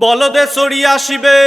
বলদে চড়ি আসিবে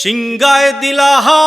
সিংগায় দিলাহা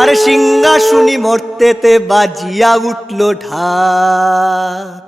আরে সিংহাসুনি মর্তেতে বাজিয়া উঠল ঢাক।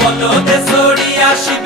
বলদে চড়ি আসিবে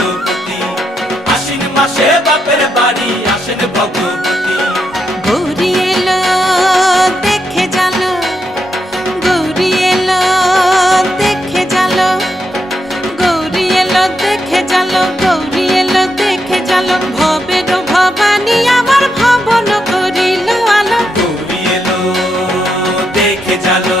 দেখে জালো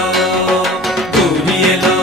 গৌরী এলো,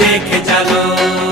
দেখে জালো।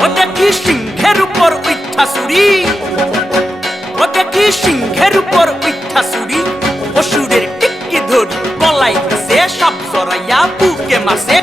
ও দেখি সিংহের উপর উঠা সুরি। ও দেখি সিংহের উপর উঠা সুরি। অসুরের টিকি ধরি, গলায় সে সব জড়াইয়া বুকে মাসে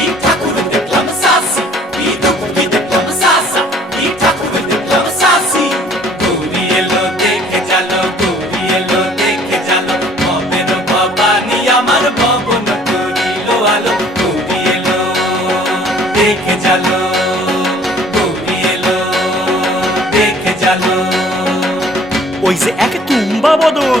ওই যে এক তুম্বা বদন।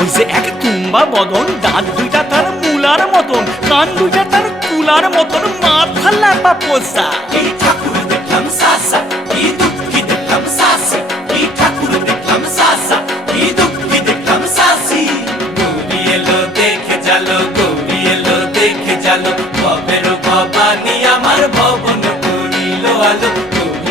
ওই যে এক তুম্বা বদন, দাঁত দুইটা তার মূলার মতন, কান দুইটা তার কুলার মতন, মাথা লাপা পোষা।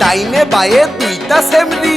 ডাইনে বায়ে দুইটা সেমরি।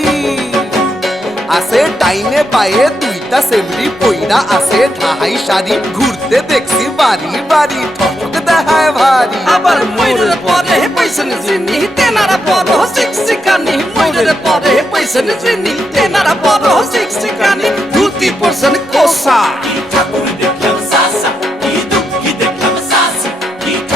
আছে ডাইনে পায়ে দুইটা সেমরি পইরা আছে ঢাহাই শাড়ি। ঘুরতে দেখছি বাড়ি বাড়ি ঠক দেখায় ভারী। আবার ময়ূরের পরে পয়সা নিজিনি তেনারা বড় শিক্ষিকানি। ময়ূরের পরে পয়সা নিজিনি তেনারা বড় শিক্ষিকানি। ধুতি পরছেন কোসা